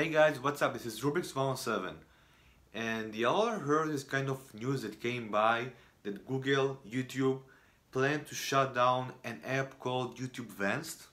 Hey guys, what's up? This is RubikX 107 and you all heard this kind of news that came by that Google, YouTube plan to shut down an app called YouTube Vanced.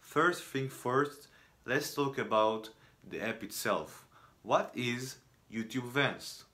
First thing first, let's talk about the app itself. What is YouTube Vanced?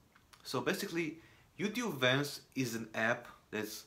So basically, YouTube Vanced is an app that's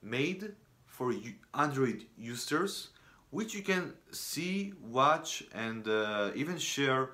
made for Android users which you can see, watch and uh, even share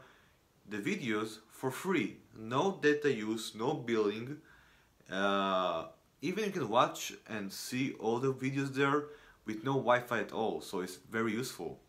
the videos for free. No data use, no billing. Uh, even you can watch and see all the videos there with no Wi-Fi at all, so it's very useful.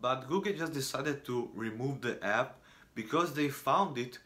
But Google just decided to remove the app because they found it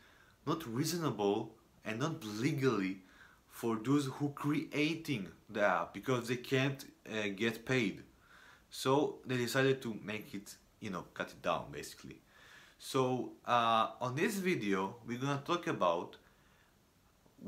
not reasonable and not legally for those who creating the app because they can't uh, get paid. So they decided to make it, you know, cut it down basically. So uh, on this video, we're gonna talk about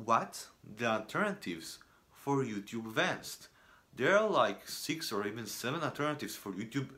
what the alternatives for YouTube Vanced. There are like six or even seven alternatives for YouTube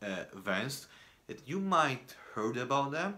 uh, Vanced that you might heard about them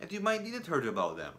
and you might didn't heard about them,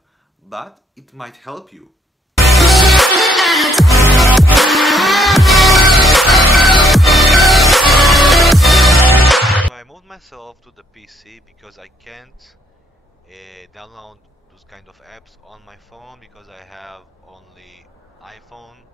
but it might help you. The PC because I can't uh, download those kind of apps on my phone because I have only iPhone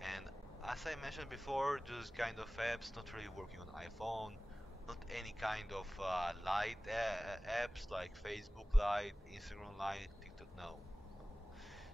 and as I mentioned before those kind of apps not really working on iPhone not any kind of uh, light uh, apps like Facebook Lite, Instagram Lite, TikTok, no.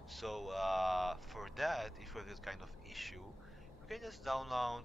So uh, for that, if you have this kind of issue, you can just download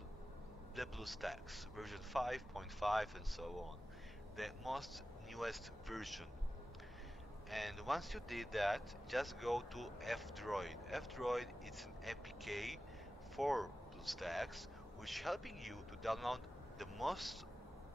the BlueStacks version 5.5 and so on the most newest version. And once you did that just go to F-Droid. F-Droid is an APK for BlueStacks which helping you to download the most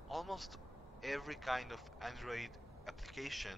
almost every kind of Android application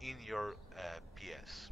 in your uh, PS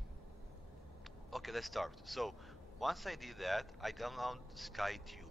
okay let's start. So once I did that I download SkyTube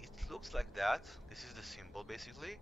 it looks like that. This is the symbol basically.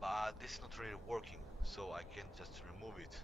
But this is not really working so I can just remove it.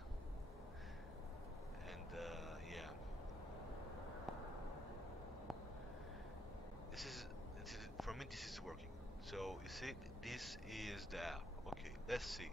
And uh, yeah. This is, this is for me this is working. So you see this is the app. Okay let's see.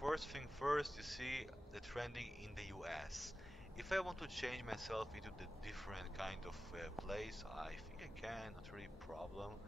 First thing first you see the trending in the US if I want to change myself into the different kind of uh, place I think I can not really problem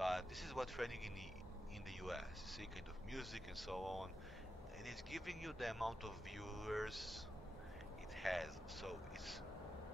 but this is what trending in the in the US. See, kind of music and so on, and it's giving you the amount of viewers it has. So it's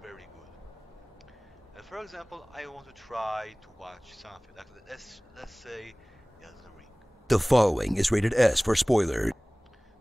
very good. And for example, I want to try to watch something like let's let's say Elden Ring. The following is rated S for spoiler.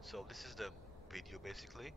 So this is the video basically,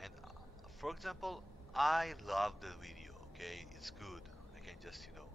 and uh, for example, I love the video. Okay, it's good. I can just you know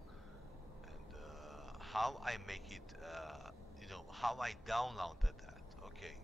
how I make it, uh, you know, how I downloaded that. Okay,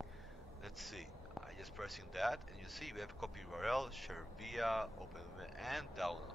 let's see. I just pressing that, and you see we have copy URL, share via, open and download.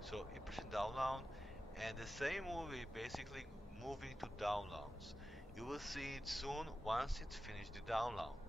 So you press download, and the same movie basically moving to downloads. You will see it soon once it's finished the download.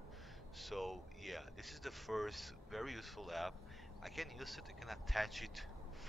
So yeah, this is the first very useful app. I can use it, I can attach it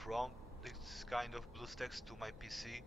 from this kind of BlueStacks to my PC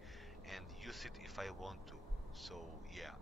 and use it if I want to. So yeah.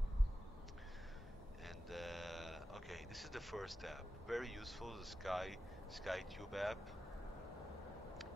And uh, okay this is the first app very useful the Sky SkyTube app.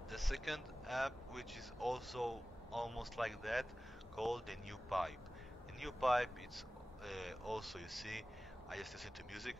The second app which is also almost like that called the new pipe. The NewPipe it's uh, also you see I just listen to music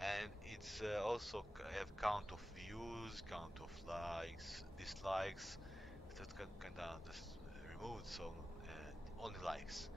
and it's uh, also have count of views count of likes dislikes that's kind of just removed so only likes.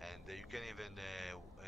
And uh, you can even uh, uh,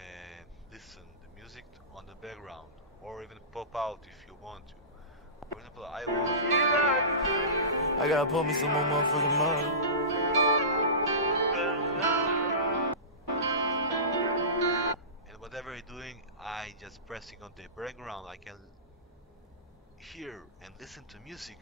listen the music on the background or even pop out if you want to. For example I want I gotta pull me some more motherfucking money. And whatever you're doing I just pressing on the background I can hear and listen to music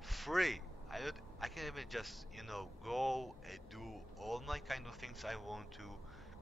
free I I can even just you know go and do all my kind of things I want to,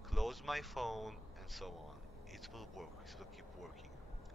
close my phone and so on. It will work. It will keep working.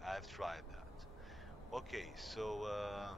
I've tried that. Okay, so uh,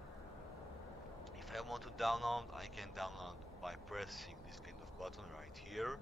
if I want to download, I can download by pressing this kind of button right here,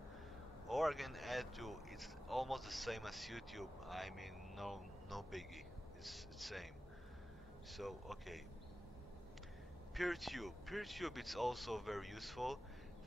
or I can add to. It's almost the same as YouTube. I mean, no, no biggie. It's the same. So okay, PeerTube. PeerTube it's also very useful.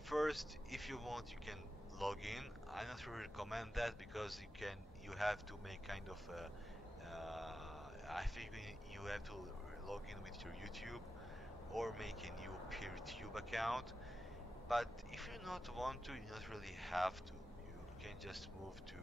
First, if you want, you can log in. I don't really recommend that because you can you have to make kind of a, uh, I think you have to log in with your YouTube or make a new PeerTube account. But if you not want to, you don't really have to. You can just move to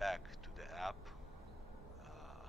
back to the app. Uh,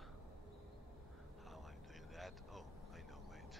how I'm doing that? Oh, I know. Wait.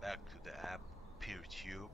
Back to the app, PeerTube.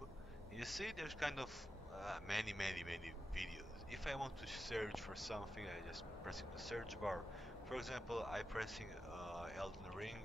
You see, there's kind of uh, many, many, many videos. If I want to search for something, I just pressing the search bar. For example, I pressing uh, Elden Ring.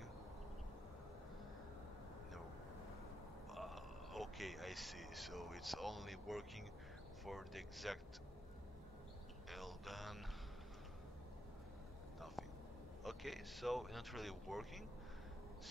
No. Uh, okay, I see. So it's only working for the exact Elden. Nothing. Okay, so not really working.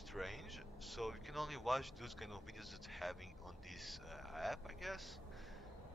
Strange. So you can only watch those kind of videos that having on this uh, app, I guess.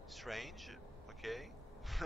Strange. Okay.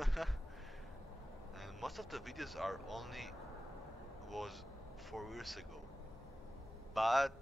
and most of the videos are only was four years ago but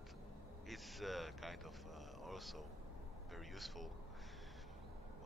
it's uh, kind of uh, also very useful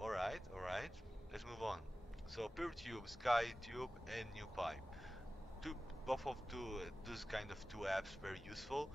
alright alright let's move on so PeerTube, SkyTube and NewPipe two, both of two uh, those kind of two apps very useful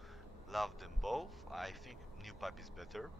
love them both I think New NewPipe is better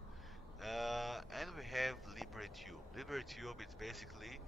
uh, and we have LibreTube LibreTube is basically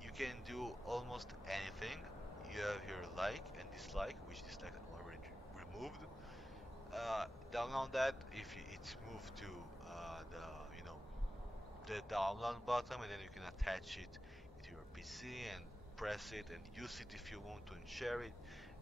you can do almost anything. You have your like and dislike, which dislike is already removed. Uh, download that if it's moved to uh, the you know the download button, and then you can attach it to your PC and press it and use it if you want to and share it,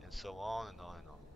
and so on and on and on.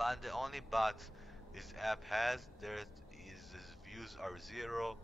But the only but this app has there is views are zero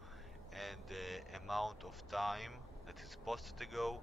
and the amount of time that is posted ago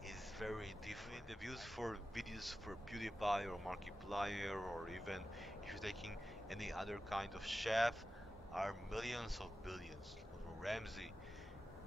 is very different. The views for videos for PewDiePie or Markiplier or even if you're taking any other kind of chef are millions of billions or Ramsay.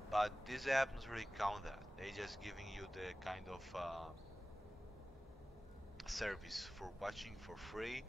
But this app doesn't really count that. They just giving you the kind of uh, service for watching for free.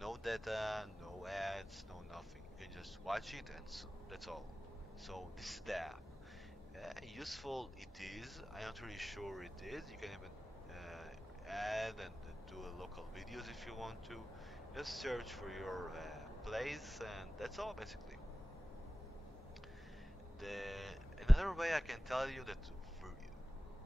No data, no ads, no nothing. You can just watch it and so, that's all. So this is the app. Uh, useful it is. I'm not really sure it is. You can even uh, add and do local videos if you want to. Just search for your uh, place and that's all basically. The another way I can tell you that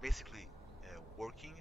basically uh, working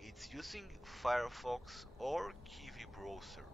it's using Firefox or Kiwi browser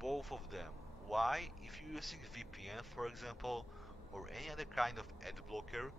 both of them why if you're using VPN for example or any other kind of ad blocker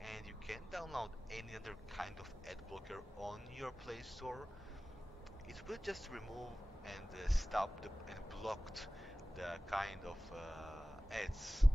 and you can download any other kind of ad blocker on your Play Store. It will just remove and uh, stop the, and blocked the kind of uh, ads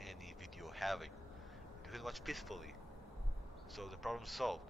any video having. You can watch peacefully, so the problem solved.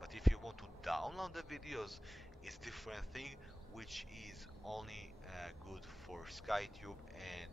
But if you want to download the videos, it's different thing, which is only uh, good for SkyTube and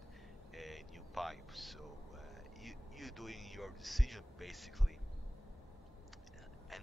uh, New Pipe. So uh, you you doing your decision basically.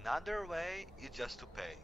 Another way is just to pay.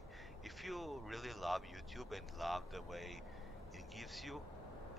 If you really love YouTube and love the way it gives you,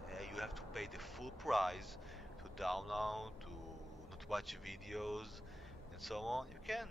uh, you have to pay the full price to download, to not watch videos, and so on. You can.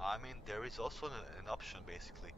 I mean, there is also an, an option basically,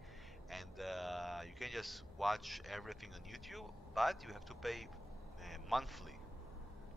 and uh, you can just watch everything on YouTube, but you have to pay uh, monthly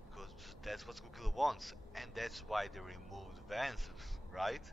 because that's what Google wants, and that's why they removed Vanced, right?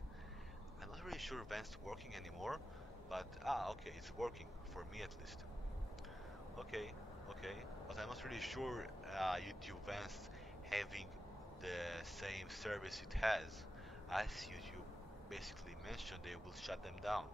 I'm not really sure Vanced working anymore, but ah, okay, it's working for me at least. Okay, okay, but I'm not really sure uh, YouTube Vanced having the same service it has. As YouTube basically mentioned, they will shut them down.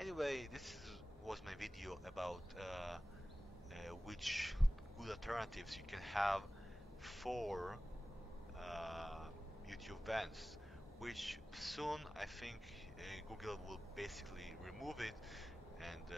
Anyway, this is, was my video about uh, uh, which good alternatives you can have for uh, YouTube Vanced which soon I think uh, Google will basically remove it and uh,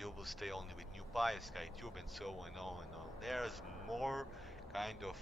you will stay only with NewPipe, SkyTube and so on and on and on. There's more kind of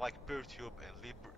like PeerTube and Liber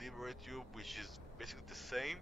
LibreTube which is basically the same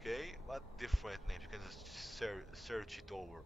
okay but different names you can ser search it over.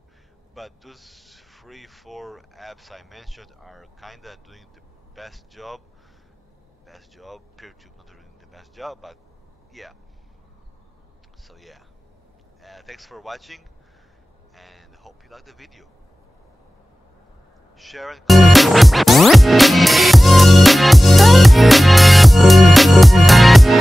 But those three four apps I mentioned are kinda doing the best job. Best job PeerTube not doing the best job but yeah. So yeah. Uh, thanks for watching and hope you like the video. Share and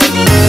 comment